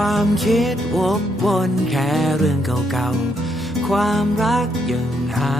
ความคิดวกวนแค่เรื่องเก่าๆ ความรักยังหา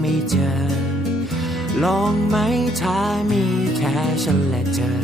ไม่เจอ ลองไหมถ้ามีแค่ฉันและเธอ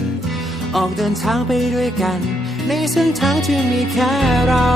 ออกเดินทางไปด้วยกัน ในเส้นทางที่มีแค่เรา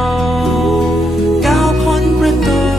ก้าวพ้นประตู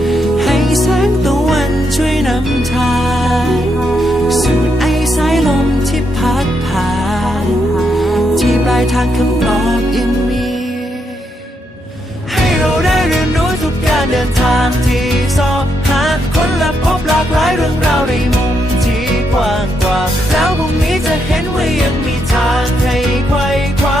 เดินทางที่สอบหาคนละพบหลากหลายเรื่องราวในมุมที่กว้างกว่า แล้วพรุ่งนี้จะเห็นว่ายังมีทางให้ไขว้คว้า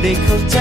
ได้เข้าใจ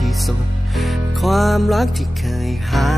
ที่สุด ความรักที่เคยหา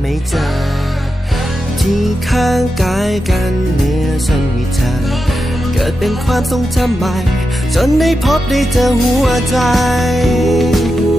ไม่เจอ ที่ข้างกายกันเมื่อฉันมีเธอ เกิดเป็นความทรงจำใหม่ จนได้พบได้เจอหัวใจ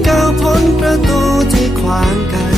ก้าวพ้นประตูที่ขวางกัน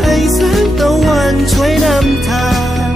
ให้แสงตะวันช่วยนำทาง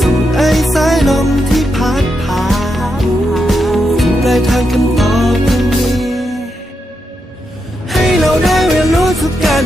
ส่งไอสายลมที่พัดผ่านถึงปลายทางคำ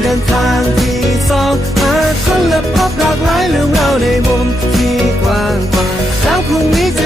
เดินทางที่สองหาคนและพบหลากหลายเรื่องราวในมุมที่กว้างกว่าแล้วพรุ่งนี้จะ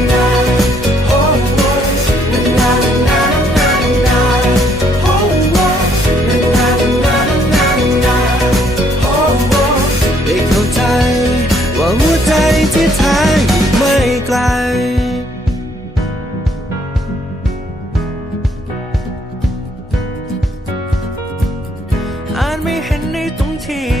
ใ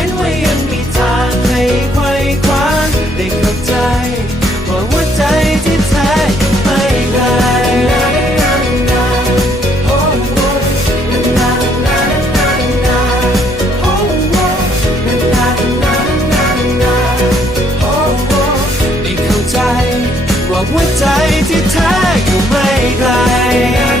离开。